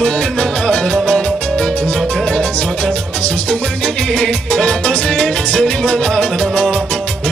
mă când mă la la la la. Joacă, joacă, sus cu mâinii La toți țării mă la la la la la.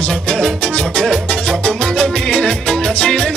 Joacă, joacă, joacă-mă de bine Dar cine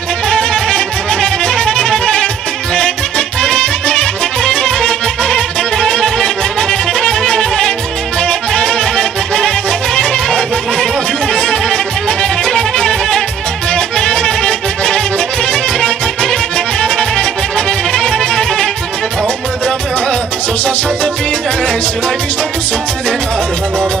sus așa de bine Și n-ai mijlocul să ține la la la la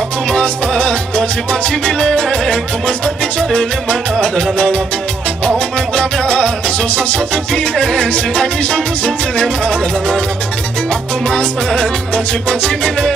Acum spăt tot ce faci bine Cum îți dă picioarele mă la la la la la Au mândra mea, sus așa de bine Și n-ai mijlocul să ține la la la la la Acum spăt tot ce faci bine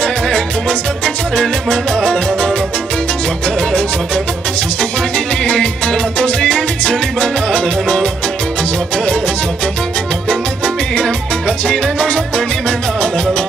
Cum îți dă picioarele mă la la la la la Joacă, joacă, sus cu mâinile La toți linițele mă la la la la la Joacă, joacă, joacă-mă de bine Ca cine nu joacă nimeni la la la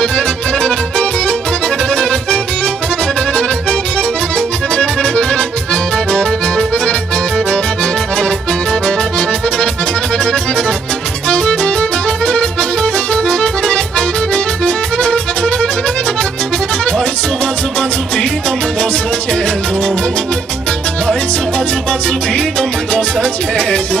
suba, suba, subino, mândro să cedu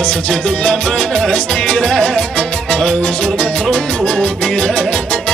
O să ce duc la mănăstire În jur pentru iubire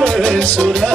dimineața mea măsură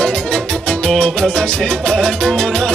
Pe obraz dar și pe cură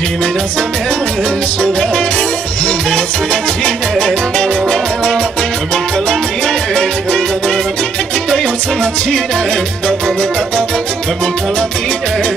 Dimineața mea măsură Vreau să ia cine Mai mult ca la mine Că eu sunt la cine Mai mult ca la mine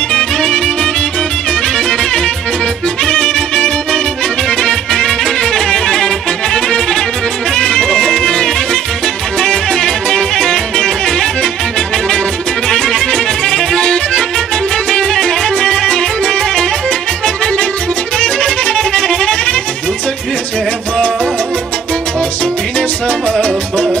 să mă bă.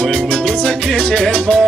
Măi mândruță cât ceva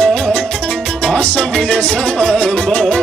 Așa bine să mă bă.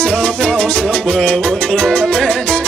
Să vreau să mă îndrămesc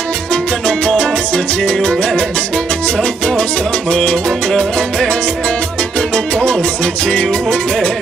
Că nu pot să te iubesc. Să vreau să mă îndrămesc Că nu pot să te iubesc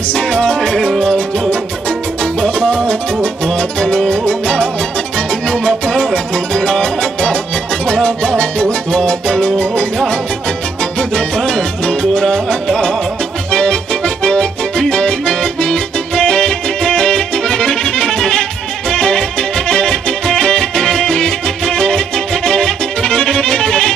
că se are altul. Mă bat cu toată lumea Numai pentru gura ta Mă bat cu toată lumea Mândră pentru gura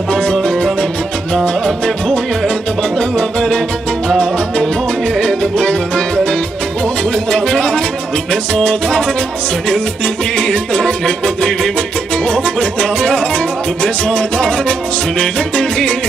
nevoie de buzărătăle N-am nevoie de bată mere N-am nevoie de buzărătăle O mândra mea, Dumnezeu da Să ne întâlnim, să ne potrivim. O mândra mea, Dumnezeu da Să ne întâlnim,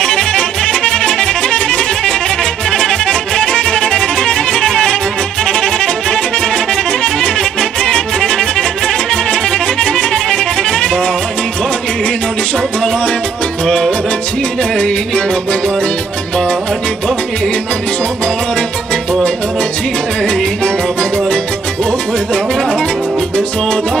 nicio valoare Fără cine inima mă doare Banii, banii, n-au nicio valoare Fără cine inima mă doare O mândra mea, Dumnezeu da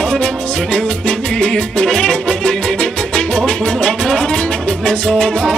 Să ne întâlnim, să ne potrivim O mândra mea, Dumnezeu da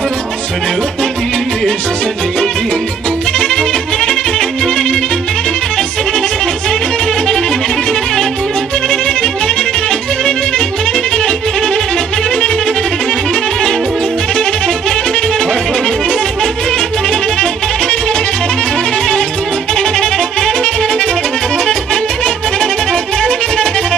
Să ne întâlnim și să ne iubim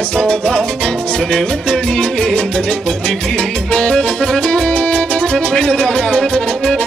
Dumnezeu da Să ne întâlnim, de ne potrivim Bine, dragă!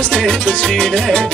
Dragoste cu cine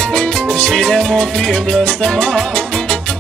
Cine m-a fi blăstămat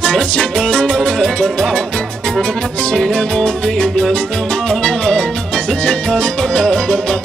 Să ce bără bărbat Cine m-a fi blăstămat Să ce bără bărbat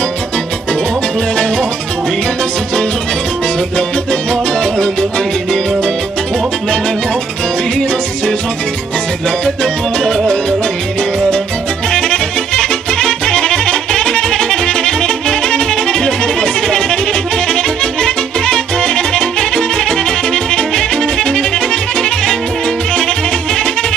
Omplele, om, vine să te joc. Să întreabă de moară în inimă Omplele, om, vine să te joc. Să întreabă de moară în inimă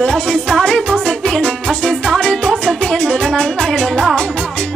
mă prind Aș fi stare tot să vin Aș fi stare tot să vin. La la la la la.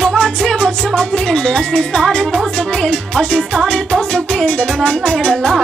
Numai ce vă și mă prind Aș fi stare tot să vin Aș fi stare tot să vin. La la la la la.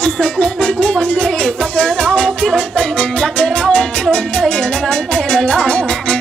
Și să cumpăr cu mâini grei Dacă erau ochilor tăi Dacă erau ochilor tăi. La la la la la.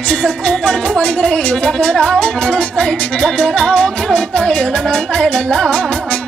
Și să cumpăr cu mâini grei Dacă erau ochilor tăi Dacă erau ochilor tăi. La la la la la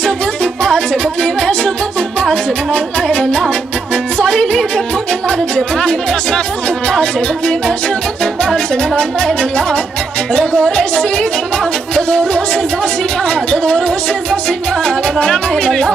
și vântul pace, Ochii mei și vântul pace, La la la la Soarele pe tumi large, Ochii mei și vântul pace, Ochii mei și vântul pace, La la la la Răgorești și inima, Dă dorul și zașina, Dă dorul și zașina, La la la la la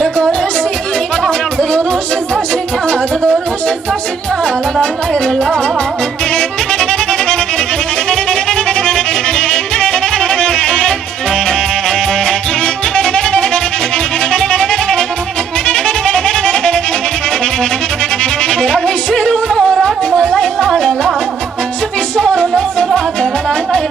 Răgorești și inima, Dă dorul și zașina, Dă dorul și zașina, La la la la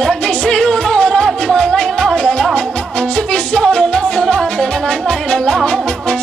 Era ghișirul norat, mă la la la la Și fișorul năsurat, la la la la la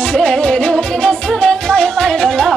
Șeriu plină sâne, la la la la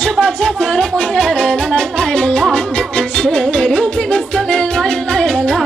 Și face fără putere, la la la la la Șeriu plină sâne, la la la la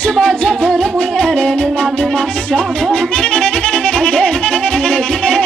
Și face fără putere, numai numai așa Haide, bine, bine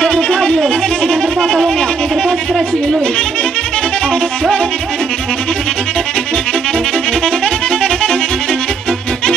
pentru Claudius și pentru toată lumea, pentru toți preții lui. Așa.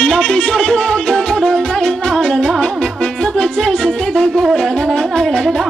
La fișor cu ochi de mură, la la la la Să plăcești să-i de gură, la la la la la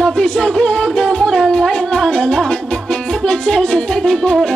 La fișor cu ochi de mură, la la la la Să plăcești să-i de gură,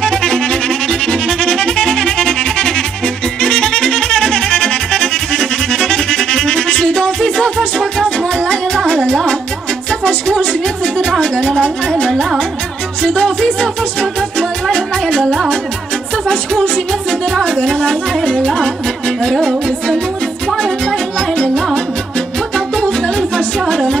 shut up.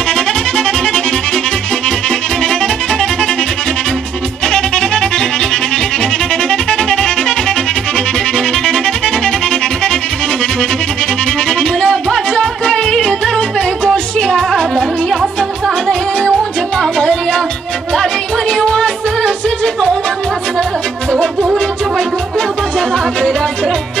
Raja, Raja.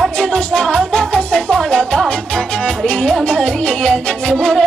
Dar ce duci la alta că se coala ta. Marie, Marie, sigură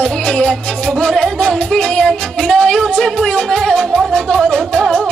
mărie Sugurel de vie Vino eu ce puiul meu Mor de dorul tău.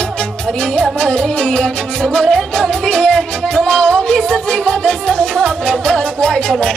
Maria, Maria, Sugurel de vie Numai ochii să-ți-i văd Să nu mă prevăr cu iPhone-ul